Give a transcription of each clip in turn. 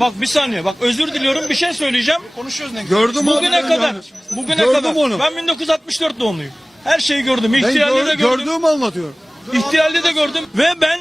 Bak bir saniye bak özür diliyorum bir şey söyleyeceğim. Konuşuyoruz ne Gördüm Bugüne onu. kadar bugüne Gördüm kadar onu. ben 1964 doğumluyum. Her şeyi gördüm. Ben İhtiyarlı gör- da gördüm. gördüğümü anlatıyorum. İhtiyarlı da gördüm ve ben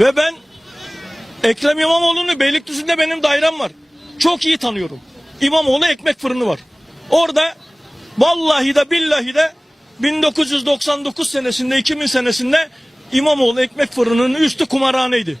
ve ben Ekrem İmamoğlu'nu Beylikdüzü'nde benim dairem var. Çok iyi tanıyorum. İmamoğlu ekmek fırını var. Orada vallahi de billahi de 1999 senesinde 2000 senesinde İmamoğlu ekmek fırınının üstü kumarhaneydi.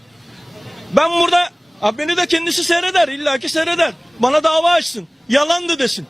Ben burada ha beni de kendisi seyreder illaki seyreder. Bana dava açsın. Yalandı desin.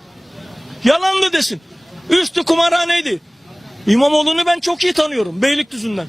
Yalandı desin. Üstü kumarhaneydi. İmamoğlu'nu ben çok iyi tanıyorum Beylikdüzü'nden.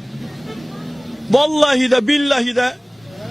Vallahi de billahi de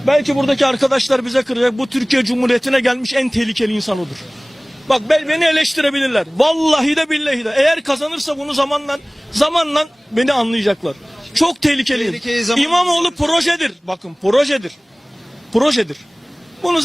belki buradaki arkadaşlar bize kıracak. Bu Türkiye Cumhuriyeti'ne gelmiş en tehlikeli insan odur. Bak ben beni eleştirebilirler. Vallahi de billahi de. Eğer kazanırsa bunu zamanla zamanla beni anlayacaklar. Çok tehlikeliyim. Tehlikeyi zaman- İmamoğlu projedir. Bakın projedir. Projedir. Bunu